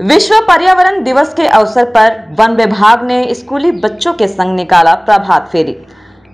विश्व पर्यावरण दिवस के अवसर पर वन विभाग ने स्कूली बच्चों के संग निकाला प्रभात फेरी।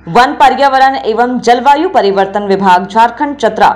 वन पर्यावरण एवं जलवायु परिवर्तन विभाग, झारखंड चतरा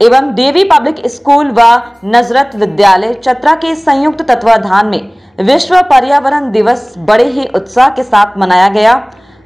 एवं देवी पब्लिक स्कूल व नजरत विद्यालय चतरा के संयुक्त तत्वाधान में विश्व पर्यावरण दिवस बड़े ही उत्साह के साथ मनाया गया।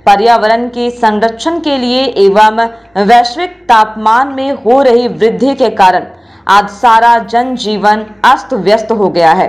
पर्यावरण के संरक्षण के लिए एवं वैश्विक तापमान में हो रही वृद्धि के कारण आज सारा जनजीवन अस्त व्यस्त हो गया है।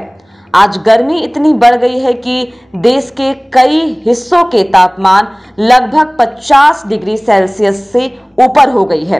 आज गर्मी इतनी बढ़ गई है कि देश के कई हिस्सों के तापमान लगभग 50 डिग्री सेल्सियस से ऊपर हो गई है,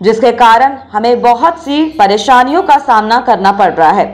जिसके कारण हमें बहुत सी परेशानियों का सामना करना पड़ रहा है।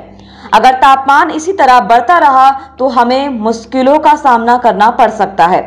अगर तापमान इसी तरह बढ़ता रहा तो हमें मुश्किलों का सामना करना पड़ सकता है।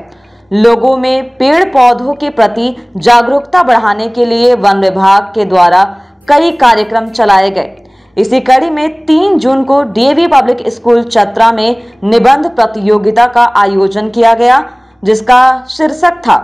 लोगों में पेड़ पौधों के प्रति जागरूकता बढ़ाने के लिए वन विभाग के द्वारा कई कार्यक्रम चलाए गए। इसी कड़ी में 3 जून को डीएवी पब्लिक स्कूल चतरा में निबंध प्रतियोगिता का आयोजन किया गया, जिसका शीर्षक था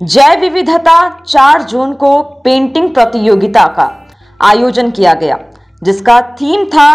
जैव विविधता 4 जून को पेंटिंग प्रतियोगिता का आयोजन किया गया, जिसका थीम था,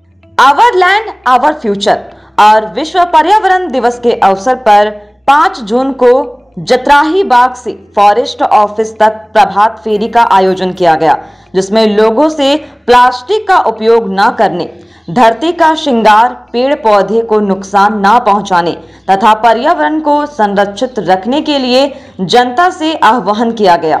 आवर लैंड, आवर फ्यूचर, और विश्व पर्यावरण दिवस के अवसर पर 5 जून को जतराही बाग से फॉरेस्ट ऑफ़िस तक प्रभात फेरी का आयोजन किया गया, जिसमें लोगों से प्लास्टिक का उपयोग न करने, धरती का श्रृंगार पेड़ पौधे को नुकसान न पहुँचाने तथा पर्यावरण को संरक्षित रखने के लिए जनता से आह्वान किया गया।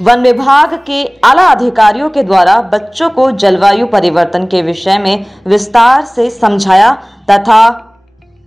वन विभाग के आला अधिकारियों के द्वारा बच्चों को जलवायु परिवर्तन के विषय में विस्तार से समझाया तथा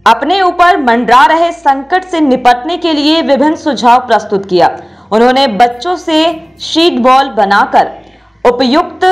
अपने ऊपर मंडरा रहे संकट से निपटने के लिए विभिन्न सुझाव प्रस्तुत किया। उन्होंने बच्चों से शीट बॉल बनाकर उपयुक्त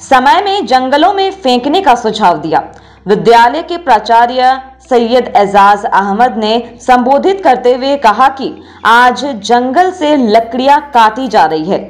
समय में जंगलों में फेंकने का सुझाव दिया। विद्यालय के प्राचार्य सैयद एजाज अहमद ने संबोधित करते हुए कहा कि आज जंगल से लकड़ियाँ काटी जा रही है।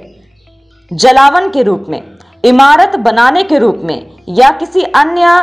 जलावन के रूप में, इमारत बनाने के रूप में या किसी अन्य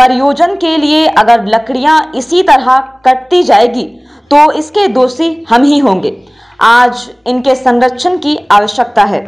परियोजन के लिए अगर लकड़ियाँ इसी तरह कटती जाएगी तो इसके दोषी हम ही होंगे। आज इनके संरक्षण की आवश्यकता है।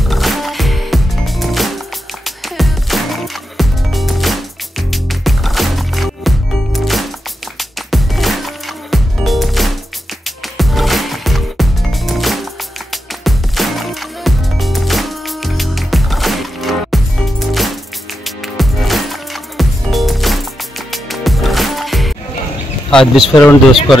आज विश्व पर्यावरण दिवस पर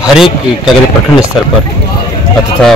हर एक क्या प्रखंड स्तर पर तथा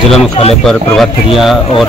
जिला मुख्यालय पर प्रभात फेरियाँ और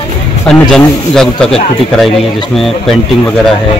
अन्य जन जागरूकता की एक्टिविटी कराई गई है जिसमें पेंटिंग वगैरह है,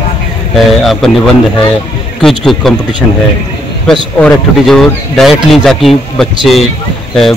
है आपका निबंध है क्विज क्विज कंपटीशन है प्लस और एक्टिविटी जो डायरेक्टली जाके बच्चे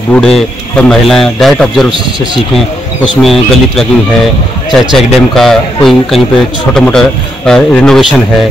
बूढ़े और महिलाएँ डायरेक्ट ऑब्ज़र्व से सीखें उसमें गली ट्रैकिंग है चाहे चेक डैम का कोई कहीं पे छोटा मोटा रिनोवेशन है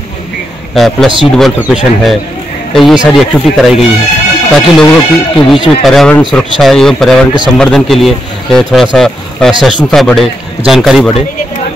प्लस सीड बॉल प्रिपरेशन है ये सारी एक्टिविटी कराई गई है। ताकि लोगों के बीच में पर्यावरण सुरक्षा एवं पर्यावरण के संवर्धन के लिए थोड़ा सा सहिष्णुता बढ़े, जानकारी बढ़े।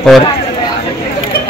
और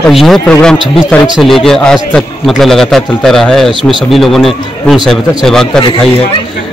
और यह प्रोग्राम 26 तारीख से लेकर आज तक मतलब लगातार चलता रहा है। इसमें सभी लोगों ने पूर्ण सहभागिता दिखाई है।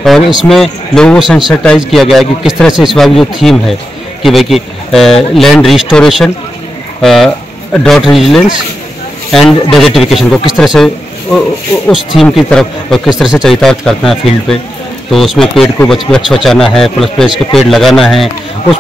और इसमें लोगों को सेंसिटाइज किया गया है कि किस तरह से इस बार जो थीम है, कि भाई कि land restoration dot resilience and desertification को किस तरह से उस थीम की तरफ़ किस तरह से चरितार्थ करना है फ़ील्ड पे? तो उसमें पेड़ को वृक्ष बचाना है प्लस प्लस के पेड़ लगाना है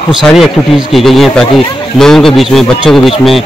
उस सारी एक्टिविटीज़ की गई हैं ताकि लोगों के बीच में बच्चों के बीच में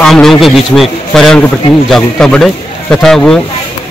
आम लोगों के बीच में पर्यावरण के प्रति जागरूकता बढ़े तथा वो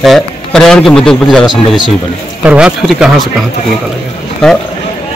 पर्यावरण के मुद्दे के प्रति ज़्यादा संवेदनशील बने। प्रभात फिर कहाँ से कहाँ तक निकाला गया?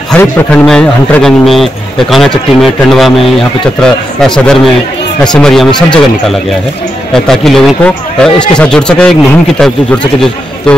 हर एक प्रखंड में, हंटरगंज में काना चट्टी में, टंडवा में, यहाँ पे चतरा सदर में सिमरिया में सब जगह निकाला गया है ताकि लोगों को इसके साथ जुड़ सके, एक मुहिम की तरफ़ जुड़ सके, जो तो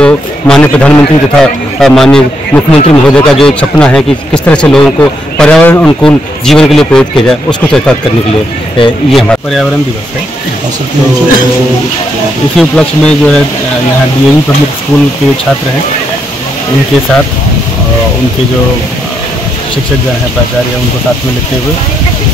माननीय प्रधानमंत्री तथा माननीय मुख्यमंत्री महोदय का जो एक सपना है कि किस तरह से लोगों को पर्यावरण अनुकूल जीवन के लिए प्रेरित किया जाए, उसको चरितार्थ करने के लिए ये हमारा पर्यावरण दिवस है। तो इसी उपलक्ष्य में जो है यहाँ डी पब्लिक स्कूल के छात्र हैं, उनके साथ उनके जो शिक्षक जो हैं, प्राचार्य उनको साथ में लेते हुए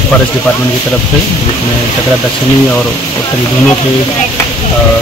फॉरेस्ट डिपार्टमेंट की तरफ़ से, जिसमें चक्रा दक्षिणी और उत्तरी दोनों के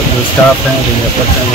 जो स्टाफ हैं, जो एफर्ट्स हैं,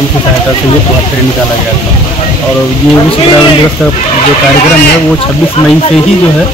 उनकी सहायता से ये प्रभात फेरी निकाला गया था। और ये विश्व पर्यावरण दिवस का जो कार्यक्रम है, वो 26 मई से ही जो है,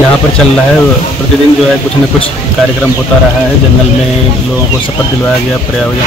यहाँ पर चल रहा है। प्रतिदिन जो है, कुछ न कुछ कार्यक्रम होता रहा है। जंगल में लोगों को शपथ दिलवाया गया, पर्यावरण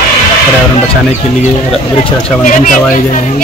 पर्यावरण बचाने के लिए वृक्ष रक्षाबंधन करवाए गए हैं।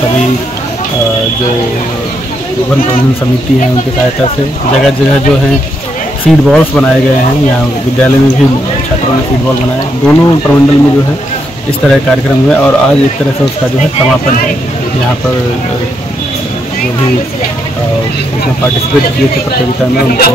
सभी जो वन प्रबंधन समिति हैं, उनकी सहायता से जगह जगह जो है फ़ीड बॉल्स बनाए गए हैं। यहाँ विद्यालय में भी छात्रों ने फ़ीड बॉल बनाए दोनों प्रमंडल में जो है, इस तरह के कार्यक्रम हुए और आज एक तरह से उसका जो है समापन है। यहाँ पर जो भी उसमें पार्टिसिपेट किए थे प्रतियोगिता में, उनको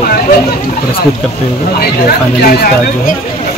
पुरस्कृत करते हुए फाइनली इसका जो है